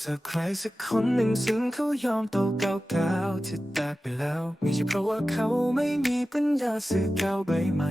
ถ้าใครสักคนหนึ่งซึ่งเขายอมโตเก่าเก่าที่แตกไปแล้วไม่ใช่เพราะว่าเขาไม่มีปัญญาซื้อเก่าใบใหม่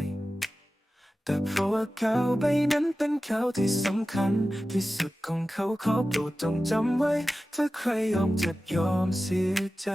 แต่เพราะว่าเก่าใบนั้นเป็นเขาที่สำคัญ ที่สุดของเขาขอโปรดจงจำไว้ ถ้าใครยอมจ็บยอมเสียใจ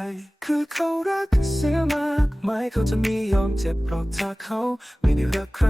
คือเขารักเสียมากไหมเขาจะมียอมเจ็บเพราะถ้าเขาไม่ได้รักใคร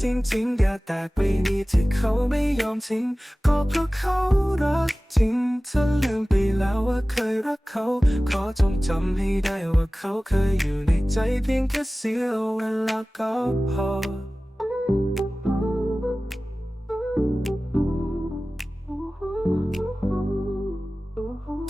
จริงๆ อย่าแตกไปนี้ที่เขาไม่ยอมทิ้งก็เพราะเขารักจริงเธอลืมไปแล้วว่าเคยรักเขา ขอจงจำให้ได้ว่าเขาเคยอยู่ในใจเพียงแค่เสี้ยวเวลาก็พอ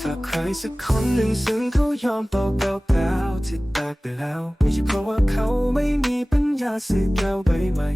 ถ้าใครสักคนหนึ่งซึ่งเขายอมตอกเก่าๆที่แตกไปแล้วไม่ใช่เพราะว่าเขาไม่มีปัญญาซื้อแก้วใบใหม่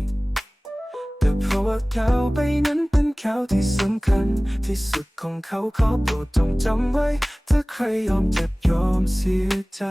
แต่เพราะว่าแก้วใบนั้นเป็นแก้วที่สำคัญ ที่สุดของเขาขอโปรดจงจำไว้ ถ้าใครยอมเจ็บยอมเสียใจ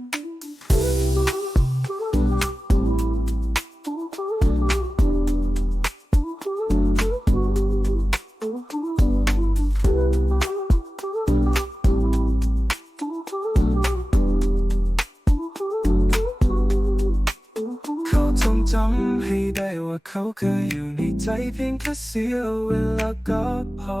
เขาเคยอยู่ในใจเพียงแค่เสี้ยวเวลาก็พอ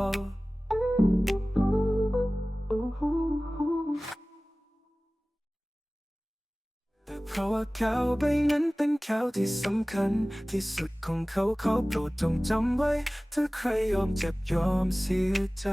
แต่เพราะว่าเขาใบนั้นเป็น เขาที่สำคัญ ที่สุดของเขาเขอโปรดจงจำไว้ ถ้าใครยอมเจ็บยอมเสียใจ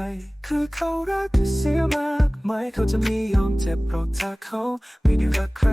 คือเขารักเสียมากไหมเขาจะมียอมเจ็บเพราะถ้าเขา ไม่ได้รักใคร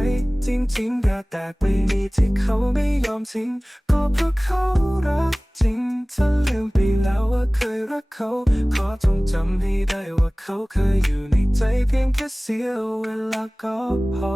จริงๆอย่แตกไปนี้ที่เขาไม่ยอมทิ้ง ก็เพราะเขารักจริงเธอลืมไปแล้วว่าเคยรักเขา ขอจงจำให้ได้ว่าเขาเคยอยู่ในใจเพียงแค่เสี้ยวเวลาก็พอ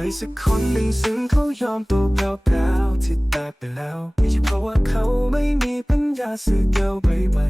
ครสักคนหนึ่งซึ่งเขายอมตัวเปล่าๆที่แตกไปแล้วไม่ใช่เพราะว่าเขาไม่มีปัญญาซื้อแก้วใบใหม่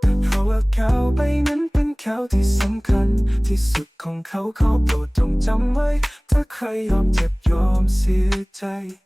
แต่เพราะว่าแก้วใบนั้นเป็นแก้วที่สำคัญ ที่สุดของเขาเขอโปรดจงจำไว้ ถ้าใครยอมเจ็บยอมเสียใจ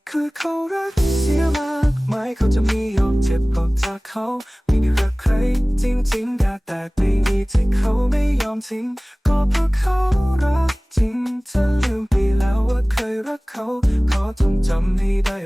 คือเขารักเสียมากไหมเขาจะมียอมเจ็บเพราะถ้าเขาไม่ได้รักใครจริงๆอย่แตกไปนี้ที่เขาไม่ยอมทิ้งก็เพราะเขารักจริงเธอลืม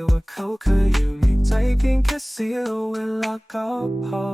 ว่าเขาเคยอยู่ในใจเพียงแค่เสี้ยวเวลาก็พอ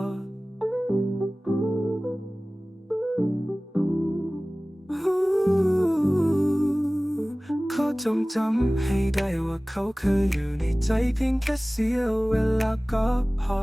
ขอจงจำให้ได้ว่าเขาเคยอยู่ในใจเพียงแค่เสี้ยวเวลาก็พอ